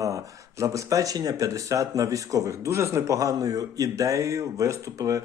на забезпечення, 50 на військових. Дуже з непоганою ідеєю виступили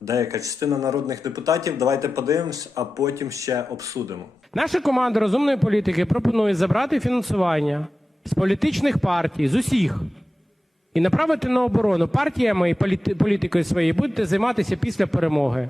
деяка частина народних депутатів. Давайте подивимось, а потім ще обсудимо. Наша команда розумної політики пропонує забрати фінансування з політичних партій, з усіх, і направити на оборону партіями і політикою своєю будете займатися після перемоги,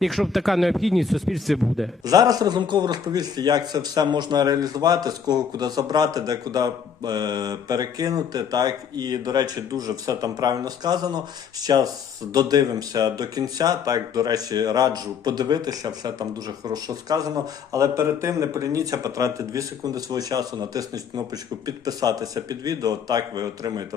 якщо така необхідність в суспільстві буде. Зараз Разумков розповість, як це все можна реалізувати, з кого куди забрати, де куди е, перекинути. Так і до речі, дуже все там правильно сказано. Зараз додивимося до кінця. Так, до речі, раджу подивитися, все там дуже хорошо сказано. Але перед тим не полініться, потратити 2 секунди свого часу, натисніть кнопочку підписатися під відео. Так ви отримаєте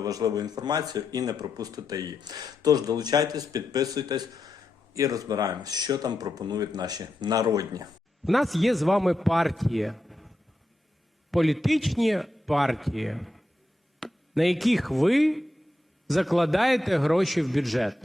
важливу інформацію і не пропустите її. Тож долучайтесь, підписуйтесь і розбираємось, що там пропонують наші народні. У нас є з вами партії, політичні партії, на яких ви закладаєте гроші в бюджет.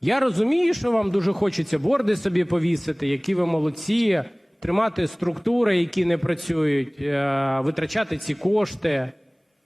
Я розумію, що вам дуже хочеться борди собі повісити, які ви молодці, тримати структури, які не працюють, е, витрачати ці кошти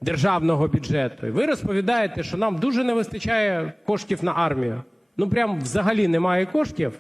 державного бюджету. І ви розповідаєте, що нам дуже не вистачає коштів на армію. Ну прям взагалі немає коштів.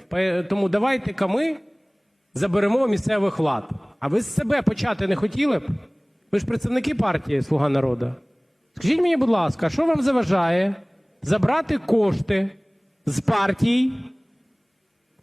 Тому давайте-ка ми заберемо місцевих влад. А ви з себе почати не хотіли б? Ви ж представники партії Слуга народу. Скажіть мені, будь ласка, що вам заважає забрати кошти з партій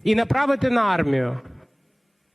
і направити на армію?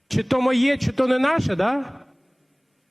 Чи то моє, чи то не наше, да?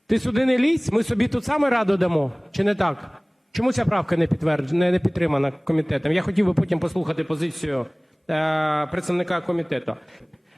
Ти сюди не лізь, ми собі тут саме раду дамо, чи не так? Чому ця правка не підтверджена, не, підтримана комітетом? Я хотів би потім послухати позицію е, представника комітету.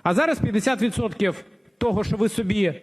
А зараз 50% того, що ви собі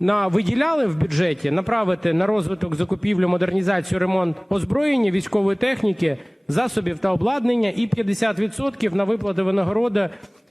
на виділяли в бюджеті, направити на розвиток, закупівлю, модернізацію, ремонт озброєння, військової техніки, засобів та обладнання, і 50% на виплати винагороди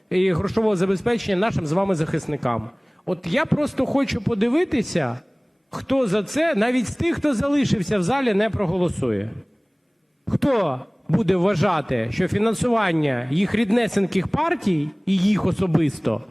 і грошового забезпечення нашим з вами захисникам. От я просто хочу подивитися, хто за це, навіть з тих, хто залишився в залі, не проголосує. Хто буде вважати, що фінансування їх ріднесеньких партій і їх особисто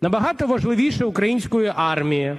набагато важливіше української армії?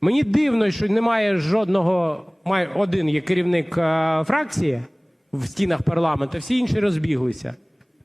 Мені дивно, що немає жодного, має один є керівник е, фракції в стінах парламенту, всі інші розбіглися.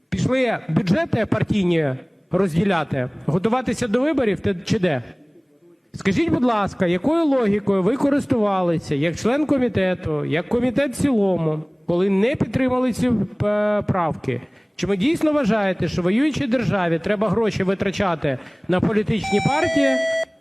Пішли бюджети партійні розділяти, готуватися до виборів чи де? Скажіть, будь ласка, якою логікою ви користувалися як член комітету, як комітет в цілому, коли не підтримали ці е, правки? Чи ви дійсно вважаєте, що воюючій державі треба гроші витрачати на політичні партії,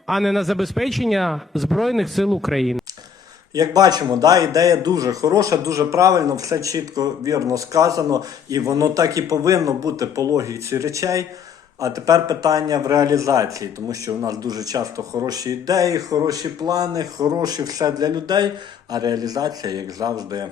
а не на забезпечення Збройних сил України? Як бачимо, да, ідея дуже хороша, дуже правильно, все чітко, вірно сказано, і воно так і повинно бути по логіці речей. А тепер питання в реалізації, тому що у нас дуже часто хороші ідеї, хороші плани, хороші все для людей, а реалізація, як завжди,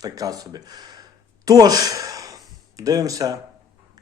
така собі. Тож, дивимося,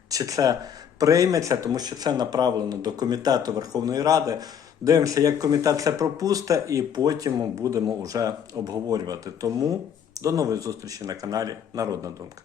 чи це прийметься, тому що це направлено до комітету Верховної Ради. Дивимося, як комітет це пропусте, і потім будемо вже обговорювати. Тому до нової зустрічі на каналі Народна Думка.